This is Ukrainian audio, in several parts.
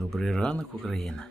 Добрий ранок, Україна.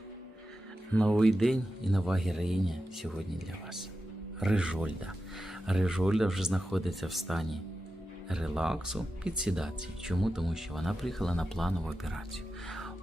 Новий день і нова героїня сьогодні для вас. Рижольда. Рижольда вже знаходиться в стані релаксу, підсідації. Чому? Тому що вона приїхала на планову операцію.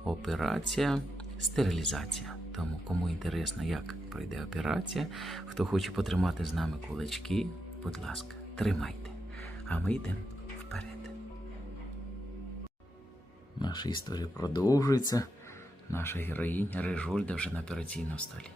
Операція стерилізація. Тому кому інтересно, як пройде операція, хто хоче потримати з нами кулачки, будь ласка, тримайте. А ми йдемо вперед. Наша історія продовжується. Наша героїня Режольда вже на операційному столі.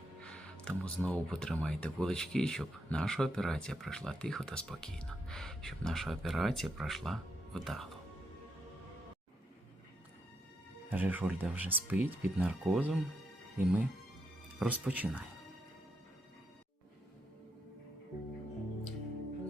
Тому знову потримайте кулачки, щоб наша операція пройшла тихо та спокійно, щоб наша операція пройшла вдало. Режольда вже спить під наркозом, і ми розпочинаємо.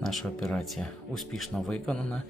Наша операція успішно виконана.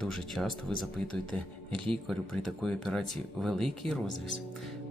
Дуже часто ви запитуєте лікарю при такій операції великий розріз.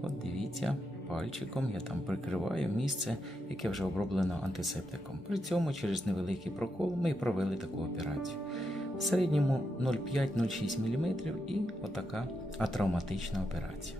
От дивіться, пальчиком я там прикриваю місце, яке вже оброблено антисептиком. При цьому через невеликий прокол ми провели таку операцію. В середньому 0,5-0,6 мм і отака атравматична операція.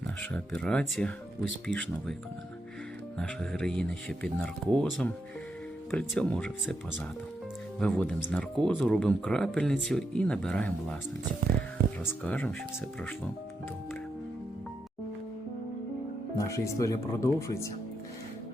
Наша операція успішно виконана. Наша героїня ще під наркозом. При цьому вже все позаду. Виводимо з наркозу, робимо крапельницю і набираємо власницю. Розкажемо, що все пройшло добре. Наша історія продовжується.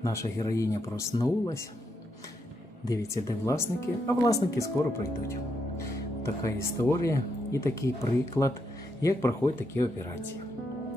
Наша героїня проснулась. Дивіться, де власники, а власники скоро прийдуть. Така історія і такий приклад, як проходять такі операції.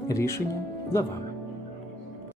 Рішення за вами.